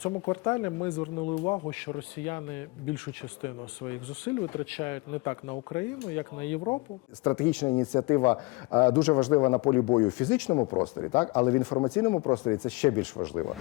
В цьому кварталі ми звернули увагу, що росіяни більшу частину своїх зусиль витрачають не так на Україну, як на Європу. Стратегічна ініціатива е, дуже важлива на полі бою в фізичному просторі, так але в інформаційному просторі це ще більш важливо.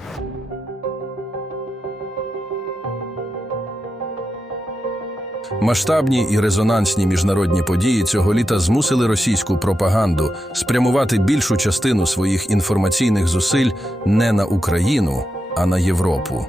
Масштабні і резонансні міжнародні події цього літа змусили російську пропаганду спрямувати більшу частину своїх інформаційних зусиль не на Україну, а на Європу.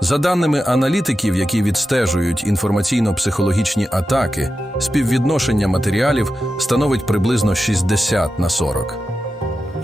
За даними аналітиків, які відстежують інформаційно-психологічні атаки, співвідношення матеріалів становить приблизно 60 на 40.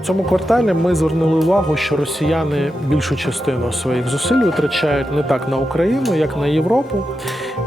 В цьому кварталі ми звернули увагу, що росіяни більшу частину своїх зусиль витрачають не так на Україну, як на Європу.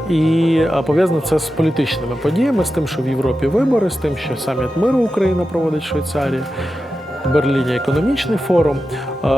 І е, пов'язано це з політичними подіями, з тим, що в Європі вибори, з тим, що саміт миру Україна проводить в Швейцарії. Берліні економічний форум. Е,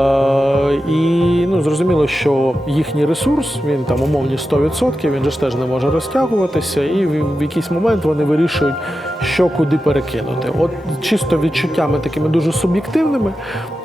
і ну, зрозуміло, що їхній ресурс, він там умовні 100%, він же теж не може розтягуватися, і в якийсь момент вони вирішують, що куди перекинути. От чисто відчуттями такими дуже суб'єктивними,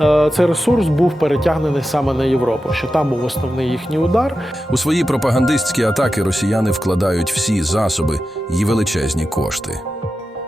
е, цей ресурс був перетягнений саме на Європу, що там був основний їхній удар. У свої пропагандистські атаки росіяни вкладають всі засоби і величезні кошти.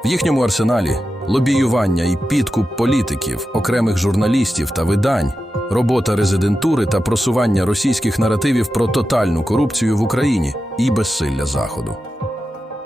В їхньому арсеналі лобіювання і підкуп політиків, окремих журналістів та видань, робота резидентури та просування російських наративів про тотальну корупцію в Україні і безсилля Заходу.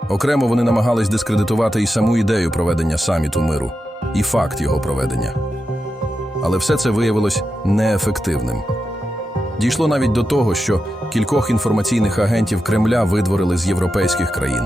Окремо вони намагались дискредитувати і саму ідею проведення саміту миру, і факт його проведення. Але все це виявилось неефективним. Дійшло навіть до того, що кількох інформаційних агентів Кремля видворили з європейських країн,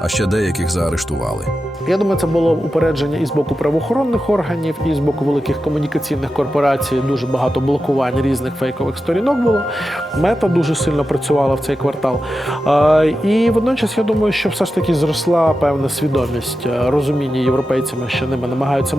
а ще деяких заарештували. Я думаю, це було упередження і з боку правоохоронних органів, і з боку великих комунікаційних корпорацій. Дуже багато блокувань різних фейкових сторінок було. Мета дуже сильно працювала в цей квартал. І водночас я думаю, що все ж таки зросла певна свідомість е, розуміння європейцями, що ними намагаються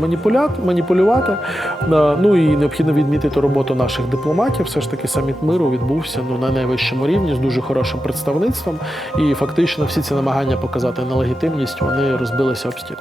маніпулювати. Е, Ну і необхідно відмітити роботу наших дипломатів. Все ж таки саміт миру відбувся ну на найвищому рівні з дуже хорошим представництвом. І фактично всі ці намагання показати нелегітимність вони розбилися об.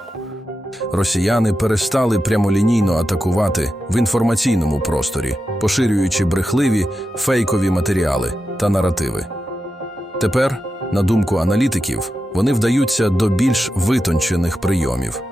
Росіяни перестали прямолінійно атакувати в інформаційному просторі, поширюючи брехливі фейкові матеріали та наративи. Тепер, на думку аналітиків, вони вдаються до більш витончених прийомів.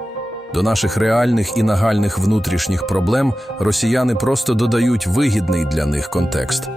До наших реальних і нагальних внутрішніх проблем росіяни просто додають вигідний для них контекст.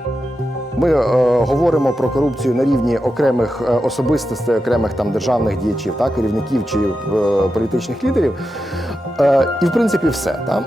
Ми е, говоримо про корупцію на рівні окремих е, особистостей, окремих там державних діячів, так, керівників чи е, політичних лідерів. Е, і в принципі все. Та?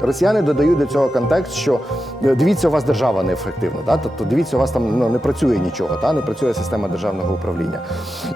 Росіяни додають до цього контекст, що е, дивіться, у вас держава неефективна, та? тобто дивіться, у вас там ну, не працює нічого, та? не працює система державного управління.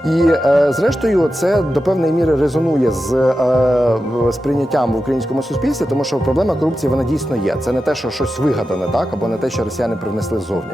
І е, зрештою, це до певної міри резонує з е, сприйняттям в українському суспільстві, тому що проблема корупції вона дійсно є. Це не те, що щось вигадане, так або не те, що росіяни привнесли ззовні.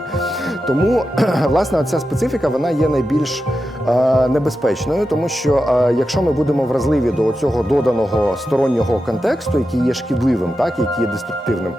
Тому власне ця специфіка вона є найбільш е, небезпечною, тому що е, якщо ми будемо вразливі до цього доданого стороннього контексту, який є шкідливим, так який є деструктивним,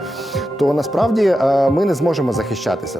то насправді е, ми не зможемо захищатися.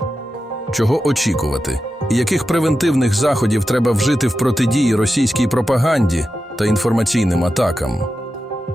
Чого очікувати? Яких превентивних заходів треба вжити в протидії російській пропаганді та інформаційним атакам?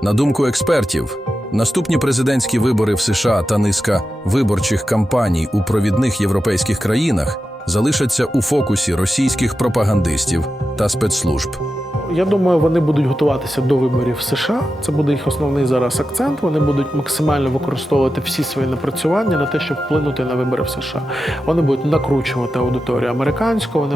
На думку експертів, наступні президентські вибори в США та низка виборчих кампаній у провідних європейських країнах залишаться у фокусі російських пропагандистів та спецслужб. Я думаю, вони будуть готуватися до виборів в США. Це буде їх основний зараз акцент. Вони будуть максимально використовувати всі свої напрацювання на те, щоб вплинути на вибори в США. Вони будуть накручувати аудиторію американську, вони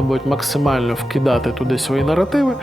будуть максимально вкидати туди свої наративи.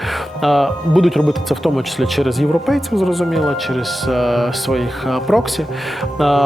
Будуть робити це в тому числі через європейців, зрозуміло, через е, своїх е, проксі.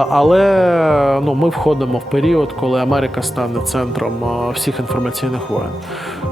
Але ну, ми входимо в період, коли Америка стане центром е, всіх інформаційних воєн.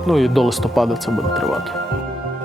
Ну і до листопада це буде тривати.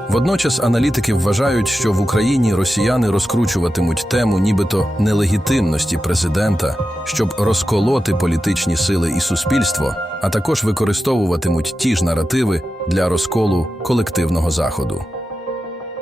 Водночас аналітики вважають, що в Україні росіяни розкручуватимуть тему нібито нелегітимності президента, щоб розколоти політичні сили і суспільство, а також використовуватимуть ті ж наративи для розколу колективного заходу.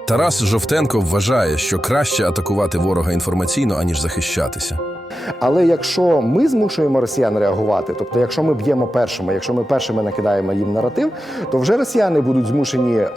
Тарас Жовтенко вважає, що краще атакувати ворога інформаційно, аніж захищатися. Але якщо ми змушуємо росіян реагувати, тобто, якщо ми б'ємо першими, якщо ми першими накидаємо їм наратив, то вже росіяни будуть змушені е,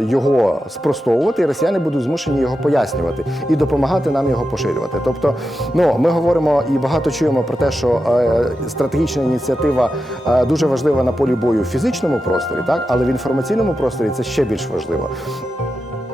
його спростовувати, і росіяни будуть змушені його пояснювати і допомагати нам його поширювати. Тобто, ну ми говоримо і багато чуємо про те, що е, стратегічна ініціатива е, дуже важлива на полі бою в фізичному просторі, так але в інформаційному просторі це ще більш важливо.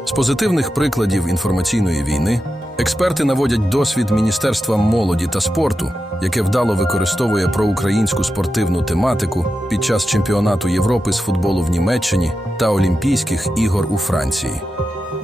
З позитивних прикладів інформаційної війни експерти наводять досвід Міністерства молоді та спорту, яке вдало використовує проукраїнську спортивну тематику під час чемпіонату Європи з футболу в Німеччині та Олімпійських ігор у Франції.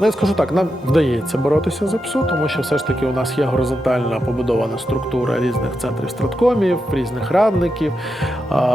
Ну, я скажу так, нам вдається боротися з ПСУ, тому що все ж таки у нас є горизонтальна побудована структура різних центрів страткомів, різних радників,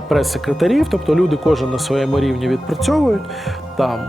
прес-секретарів. Тобто люди кожен на своєму рівні відпрацьовують. Там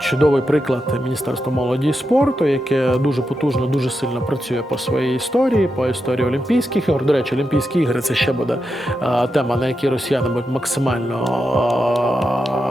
чудовий приклад Міністерства молоді і спорту, яке дуже потужно, дуже сильно працює по своїй історії, по історії Олімпійських ігор. До речі, Олімпійські ігри це ще буде тема, на якій росіяни будуть максимально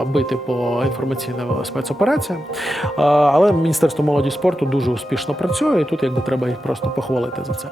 бити по інформаційним спецопераціям. Але Міністерство молоді і спорту дуже успішно працює, і тут якби треба їх просто похвалити за це.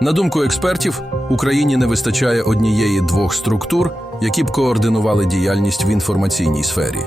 На думку експертів, Україні не вистачає однієї двох структур, які б координували діяльність в інформаційній сфері.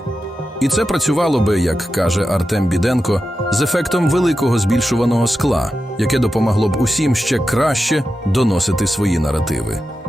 І це працювало би, як каже Артем Біденко, з ефектом великого збільшуваного скла, яке допомогло б усім ще краще доносити свої наративи.